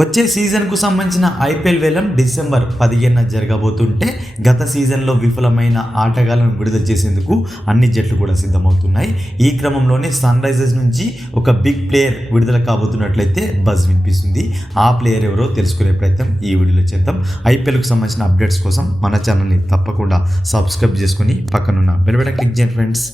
వచ్చే సీజన్కు సంబంధించిన ఐపీఎల్ వేలం డిసెంబర్ పదిహేన జరగబోతుంటే గత సీజన్లో విఫలమైన ఆటగాళ్ళను విడుదల చేసేందుకు అన్ని జట్లు కూడా సిద్ధమవుతున్నాయి. ఈ క్రమంలోనే సన్ రైజర్స్ నుంచి ఒక బిగ్ ప్లేయర్ విడుదల కాబోతున్నట్లయితే బజ్ వినిపిస్తుంది. ఆ ప్లేయర్ ఎవరో తెలుసుకునే ప్రయత్నం ఈ వీడియోలో చేద్దాం. ఐపీఎల్కు సంబంధించిన అప్డేట్స్ కోసం మన ఛానల్ని తప్పకుండా సబ్స్క్రైబ్ చేసుకుని పక్కనున్న బెల్బెట క్లిక్ చేయండి ఫ్రెండ్స్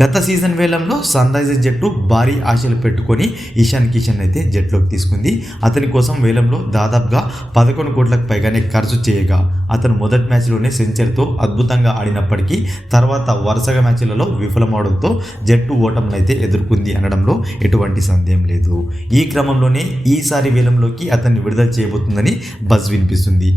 గత సీజన్ వేలంలో సన్ రైజర్స్ జట్టు భారీ ఆశలు పెట్టుకొని ఇషాన్ కిషన్ అయితే జట్టులోకి తీసుకుంది. అతని కోసం వేలంలో దాదాపుగా పదకొండు కోట్లకు పైగానే ఖర్చు చేయగా అతను మొదటి మ్యాచ్లోనే సెంచరీతో అద్భుతంగా ఆడినప్పటికీ తర్వాత వరుసగా మ్యాచ్లలో విఫలమవడంతో జట్టు ఓటములను అయితే ఎదుర్కొంది అనడంలో ఎటువంటి సందేహం లేదు. ఈ క్రమంలోనే ఈసారి వేలంలోకి అతన్ని విడుదల చేయబోతుందని బజ్ వినిపిస్తుంది.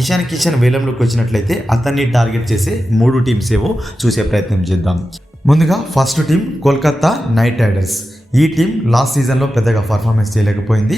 ఈశాన్ కిషన్ వేలంలోకి వచ్చినట్లయితే అతన్ని టార్గెట్ చేసే మూడు టీమ్స్ ఏవో చూసే ప్రయత్నం చేద్దాం. ముందుగా first team Kolkata knight riders ఈ టీం లాస్ట్ సీజన్లో పెద్దగా పర్ఫార్మెన్స్ చేయలేకపోయింది.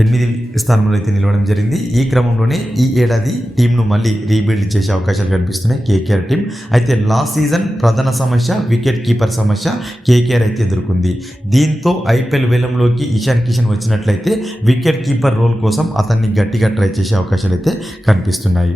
ఎనిమిది స్థానంలో అయితే నిలవడం జరిగింది. ఈ క్రమంలోనే ఈ ఏడాది టీంను మళ్ళీ రీబిల్డ్ చేసే అవకాశాలు కనిపిస్తున్నాయి కేకేఆర్ టీం. అయితే లాస్ట్ సీజన్ ప్రధాన సమస్య వికెట్ కీపర్ సమస్య కేకేఆర్ అయితే ఎదుర్కొంది. దీంతో ఐపీఎల్ వేలంలోకి ఇషాన్ కిషన్ వచ్చినట్లయితే వికెట్ కీపర్ రోల్ కోసం అతన్ని గట్టిగా ట్రై చేసే అవకాశాలు అయితే కనిపిస్తున్నాయి.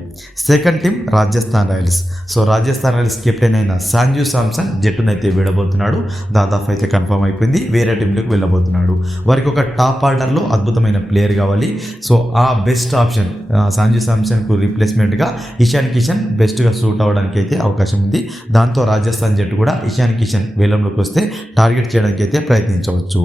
Second team Rajasthan royals. So Rajasthan royals captain అయిన సంజు సామ్సన్ జట్టునైతే విడబోతున్నాడు. దాదాపు అయితే కన్ఫర్మ్ అయిపోయింది. వేరే టీంలోకి వెళ్ళబోతున్నాడు. వారికి ఒక టాప్ ఆర్డర్లో అద్భుతమైన ప్లేయర్ కావాలి. సో ఆ బెస్ట్ ఆప్షన్ సంజు సామ్సన్కు రీప్లేస్మెంట్గా ఇషాన్ కిషన్ బెస్ట్గా సూట్ అవ్వడానికి అయితే అవకాశం ఉంది. దాంతో రాజస్థాన్ జట్టు కూడా ఇషాన్ కిషన్ వేలంలోకి వస్తే టార్గెట్ చేయడానికి అయితే ప్రయత్నించవచ్చు.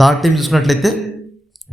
థర్డ్ టీం చూసుకున్నట్లయితే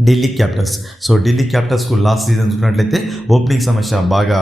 ఢిల్లీ క్యాపిటల్స్. సో ఢిల్లీ క్యాపిటల్స్కు లాస్ట్ సీజన్ చూసినట్లయితే ఓపెనింగ్ సమస్య బాగా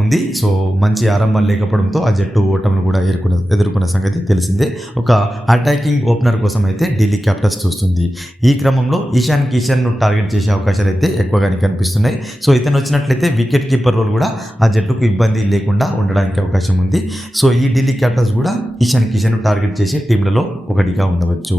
ఉంది. సో మంచి ఆరంభం లేకపోవడంతో ఆ జట్టు ఓటములు కూడా ఎదుర్కొన్న ఎదుర్కొన్న సంగతి తెలిసిందే. ఒక అటాకింగ్ ఓపెనర్ కోసం అయితే ఢిల్లీ క్యాపిటల్స్ చూస్తుంది. ఈ క్రమంలో ఇషాన్ కిషన్ను టార్గెట్ చేసే అవకాశాలు అయితే ఎక్కువగానే కనిపిస్తున్నాయి సో ఇతను వచ్చినట్లయితే వికెట్ కీపర్ రోల్ కూడా ఆ జట్టుకు ఇబ్బంది లేకుండా ఉండడానికి అవకాశం ఉంది. సో ఈ ఢిల్లీ క్యాపిటల్స్ కూడా ఇషాన్ కిషన్ టార్గెట్ చేసే టీంలలో ఒకటిగా ఉండవచ్చు.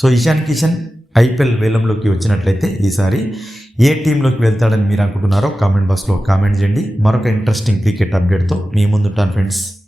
సో ఇషాన్ కిషన్ ఐపీఎల్ వేలంలోకి వచ్చినట్లయితే ఈసారి ఏ టీంలోకి వెళ్తాడని మీరు అనుకుంటున్నారో కామెంట్ బాక్స్లో కామెంట్ చేయండి. మరొక ఇంట్రెస్టింగ్ క్రికెట్ అప్డేట్తో మీ ముందుంటాను ఫ్రెండ్స్.